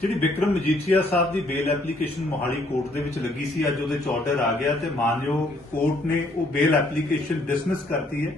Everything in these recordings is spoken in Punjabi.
ਜਿਹੜੀ ਵਿਕਰਮ ਮਜੀਠੀਆ ਸਾਹਿਬ ਦੀ ਬੇਲ ਐਪਲੀਕੇਸ਼ਨ ਮੋਹਾਲੀ ਕੋਰਟ ਦੇ ਵਿੱਚ ਲੱਗੀ ਸੀ, ਅੱਜ ਉਹਦੇ ਚ ਆਰਡਰ ਆ ਗਿਆ ਤੇ ਮਾਨਯੋਗ ਕੋਰਟ ਨੇ ਉਹ ਬੇਲ ਐਪਲੀਕੇਸ਼ਨ ਡਿਸਮਿਸ ਕਰਤੀ ਹੈ।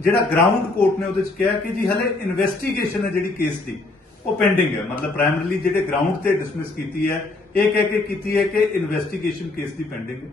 ਜਿਹੜਾ ਗਰਾਊਂਡ ਕੋਰਟ ਨੇ ਉਹਦੇ ਚ ਕਿਹਾ ਕਿ ਜੀ ਹਲੇ ਇਨਵੈਸਟੀਗੇਸ਼ਨ ਹੈ ਜਿਹੜੀ ਕੇਸ ਦੀ, ਉਹ ਪੈਂਡਿੰਗ ਹੈ। ਮਤਲਬ ਪ੍ਰਾਇਮਰੀਲੀ ਜਿਹੜੇ ਗਰਾਊਂਡ ਤੇ ਡਿਸਮਿਸ ਕੀਤੀ ਹੈ, ਇਹ ਕਹਿ ਕੇ ਕੀਤੀ ਹੈ ਕਿ ਇਨਵੈਸਟੀਗੇਸ਼ਨ ਕੇਸ ਦੀ ਪੈਂਡਿੰਗ ਹੈ।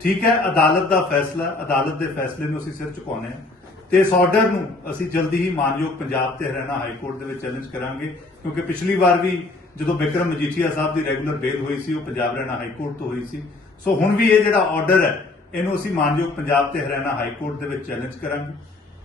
ਠੀਕ ਹੈ, ਅਦਾਲਤ ਦਾ ਫੈਸਲਾ, ਅਦਾਲਤ ਦੇ ਫੈਸਲੇ ਨੂੰ ਅਸੀਂ ਸਿਰ ਝੁਕਾਉਂਦੇ ਹਾਂ। ਤੇ ਇਸ ਆਰਡਰ ਨੂੰ ਅਸੀਂ ਜਲਦੀ ਹੀ ਮਾਨਯੋਗ ਪੰਜਾਬ ਤੇ ਹਰਿਆਣਾ ਹਾਈ ਕੋਰਟ ਦੇ ਵਿੱਚ ਚੈਲੰਜ ਕਰਾਂਗੇ, ਕਿਉਂਕਿ ਪਿਛਲੀ ਵਾਰ ਵੀ ਜਦੋਂ ਬਿਕਰਮ ਮਜੀਠੀਆ ਸਾਹਿਬ ਦੀ ਰੈਗੂਲਰ ਬੇਲ ਹੋਈ ਸੀ, ਉਹ ਪੰਜਾਬ ਹਰਿਆਣਾ ਹਾਈ ਕੋਰਟ ਤੋਂ ਹੋਈ ਸੀ। ਸੋ ਹੁਣ ਵੀ ਇਹ ਜਿਹੜਾ ਆਰਡਰ ਹੈ, ਇਹਨੂੰ ਅਸੀਂ ਮਾਨਯੋਗ ਪੰਜਾਬ ਤੇ ਹਰਿਆਣਾ ਹਾਈ ਕੋਰਟ ਦੇ ਵਿੱਚ ਚੈਲੰਜ ਕਰਾਂਗੇ।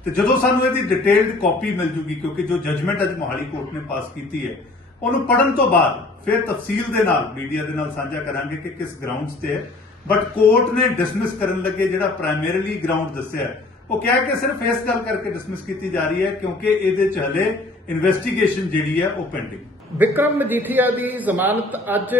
ਤੇ ਜਦੋਂ ਸਾਨੂੰ ਇਹਦੀ ਡਿਟੇਲਡ ਕਾਪੀ ਮਿਲ ਜੂਗੀ, ਕਿਉਂਕਿ ਜੋ ਜਜਮੈਂਟ ਅੱਜ ਮੋਹਾਲੀ ਕੋਰਟ ਨੇ ਪਾਸ ਕੀਤੀ ਹੈ, ਉਹਨੂੰ ਪੜਨ ਤੋਂ ਬਾਅਦ ਫਿਰ ਤਫਸੀਲ ਦੇ ਨਾਲ ਮੀਡੀਆ ਦੇ ਨਾਲ ਸਾਂਝਾ ਕਰਾਂਗੇ ਕਿ ਕਿਸ ਗਰਾਊਂਡਸ ਤੇ ਹੈ। ਬਟ ਕੋਰਟ ਨੇ ਡਿਸਮਿਸ ਕਰਨ ਲੱਗੇ ਜਿਹੜਾ ਪ੍ਰਾਇਮਰੀਲੀ ਗਰਾਊਂਡ ਦੱਸਿਆ ਉਹ ਕਿਹਾ ਕਿ ਸਿਰਫ ਇਸ ਗੱਲ ਕਰਕੇ ਡਿਸਮਿਸ ਕੀਤੀ ਜਾ ਰਹੀ ਹੈ ਕਿਉਂਕਿ ਇਹਦੇ ਚ ਹਲੇ ਇਨਵੈਸਟੀਗੇਸ਼ਨ ਜਿਹੜੀ ਹੈ ਉਹ ਪੈਂਡਿੰਗ ਵਿਕਰਮ ਮਜੀਠੀਆ ਦੀ ਜ਼ਮਾਨਤ ਅੱਜ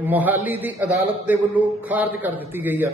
ਮੋਹਾਲੀ ਦੀ ਅਦਾਲਤ ਦੇ ਵੱਲੋਂ ਖਾਰਜ ਕਰ ਦਿੱਤੀ ਗਈ ਹੈ।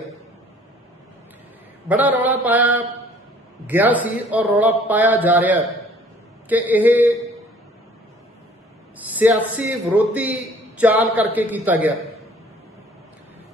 ਬੜਾ ਰੌਲਾ ਪਾਇਆ ਗਿਆ ਸੀ ਔਰ ਰੌਲਾ ਪਾਇਆ ਜਾ ਰਿਹਾ ਕਿ ਇਹ ਸਿਆਸੀ ਵਿਰੋਧੀ ਚਾਲ ਕਰਕੇ ਕੀਤਾ ਗਿਆ।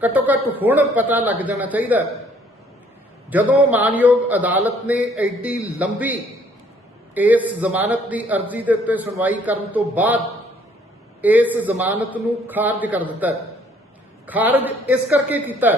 ਘੱਟੋ ਘੱਟ ਹੁਣ ਪਤਾ ਲੱਗ ਜਾਣਾ ਚਾਹੀਦਾ ਜਦੋਂ ਮਾਨਯੋਗ ਅਦਾਲਤ ਨੇ ਐਡੀ ਲੰਬੀ ਇਸ ਜ਼ਮਾਨਤ ਦੀ ਅਰਜ਼ੀ ਦੇ ਉੱਤੇ ਸੁਣਵਾਈ ਕਰਨ ਤੋਂ ਬਾਅਦ ਇਸ ਜ਼ਮਾਨਤ ਨੂੰ ਖਾਰਜ ਕਰ ਦਿੱਤਾ ਖਾਰਜ ਇਸ ਕਰਕੇ ਕੀਤਾ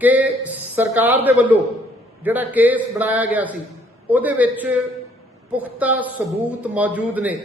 ਕਿ ਸਰਕਾਰ ਦੇ ਵੱਲੋਂ ਜਿਹੜਾ ਕੇਸ ਬਣਾਇਆ ਗਿਆ ਸੀ, ਉਹਦੇ ਵਿੱਚ ਪੁਖਤਾ ਸਬੂਤ ਮੌਜੂਦ ਨੇ।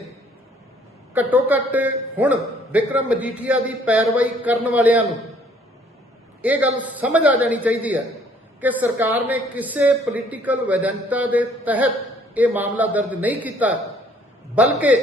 ਘੱਟੋ ਘੱਟ ਹੁਣ ਵਿਕਰਮ ਮਜੀਠੀਆ ਦੀ ਪੈਰਵਾਈ ਕਰਨ ਵਾਲਿਆਂ ਨੂੰ ਇਹ ਗੱਲ ਸਮਝ ਆ ਜਾਣੀ ਚਾਹੀਦੀ ਹੈ ਕਿ ਸਰਕਾਰ ਨੇ ਕਿਸੇ ਪੋਲੀਟੀਕਲ ਵੈਜੰਟਾ ਦੇ ਤਹਿਤ ਇਹ ਮਾਮਲਾ ਦਰਜ ਨਹੀਂ ਕੀਤਾ, ਬਲਕਿ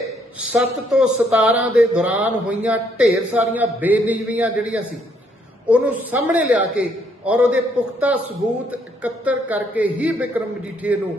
7 ਤੋਂ 17 ਦੇ ਦੌਰਾਨ ਹੋਈਆਂ ਢੇਰ ਸਾਰੀਆਂ ਬੇਨਿਯਮੀਆਂ ਜਿਹੜੀਆਂ ਸੀ, ਉਹਨੂੰ ਸਾਹਮਣੇ ਲਿਆ ਕੇ ਔਰ ਉਹਦੇ ਪੁਖਤਾ ਸਬੂਤ ਇਕੱਤਰ ਕਰਕੇ ਹੀ ਵਿਕਰਮ ਮਜੀਠੀਏ ਨੂੰ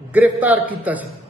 ਗ੍ਰਿਫਤਾਰ ਕੀਤਾ ਸੀ।